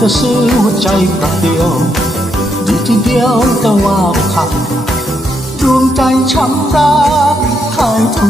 จะซื้อหัวใจกลับเดียว ดีทีเดียวแต่ว่าขัดดวงใจช้ำรักขายทุ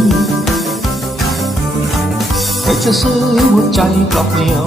นใครจะซื้อหัวใจกลับเดียว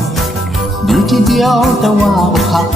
ดีทีเดียวแต่ว่าขัด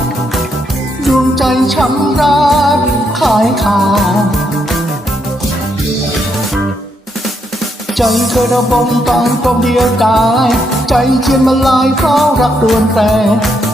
ดวงใจช้ำรักขายขาด ใจเธอระบมตอนกลมเดียวดาย ใจเจียนมาลายเพราะรักดวนแปร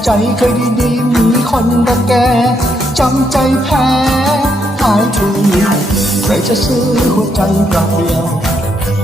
ใจเคยดีๆมีคนรังแกจำใจแพ้หายทุนใครจะซื้อหัวใจกลับเดียว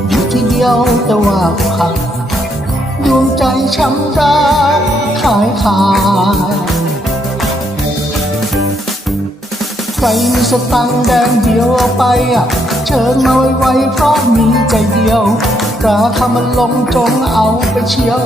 อยู่ที่เดียวแต่ว่าขาดดวงใจช้ำรักขายขาด ใครมีสตังแดงเดียวเอาไปอะ เชิญมาไวๆเพราะมีใจเดียวราคามันลงจงเอาไปเชียว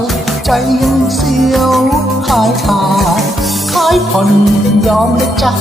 ใจยังเสียวขายขาดขายผ่อนยังยอมนะจ๊ะ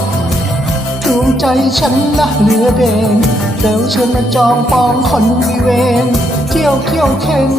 ดวงใจฉันนะเหลือเด่นเร็วเชิญมาจองปองคนมีเวรเที่ยวเที่ยวเข็น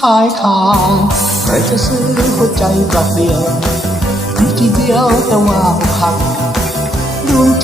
ขายขาดใครจะซื้อหัวใจกลับเดียวมีทีเดียวแต่ว่า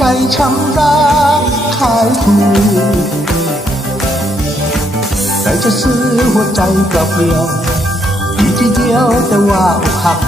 ใจช้ำรักขายถูกใครจะซื้อหัวใจกลับเดียวดีทีเดียวแต่ว่าหัก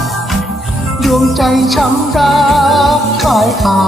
ดวงใจช้ำรักขายขา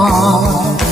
ด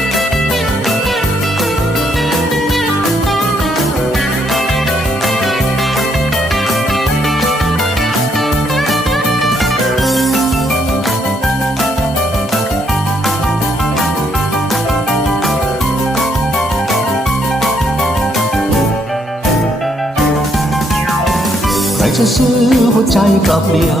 ใครจะซื้อหัวใจกลับเดียว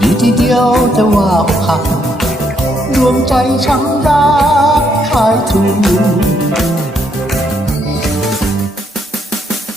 ดีทีเดียวแต่ว่าอกหักดวงใจช้ำรักขายถูก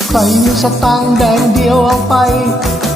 ใครมีสตางค์แดงเดียวเอาไป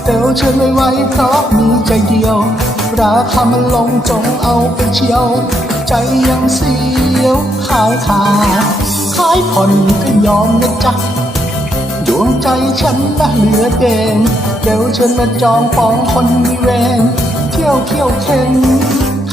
เร็วเชิญไม่ไหวเพราะมีใจเดียว ราคามันลงจงเอาไปเชียว ใจยังเสียวขายขาดขายผ่อนก็ยอมนะจ๊ะ ใจฉันน่ะเหลือเด่นเร็วเชิญมาจองปองคนมีเวรเที่ยวเที่ยวเข็น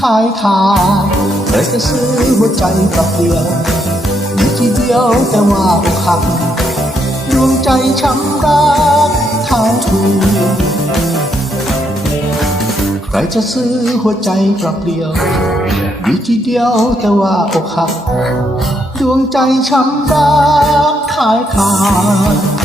ขายขาดเลยจะซื้อหัวใจกลับเดียวมีทีเดียวแต่ว่าอกหักดวงใจช้ำรักขายถูใครจะซื้อหัวใจกลับเดียวมีทีเดียวแต่ว่าอกหัก ดวงใจช้ำรักขายขาด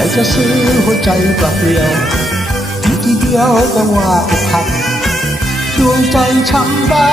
ครจะซื้อหัวใจกลับเดียวมีทีเดียวแต่ว่าอกหักดวงใจช้ำรั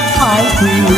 กขายถูก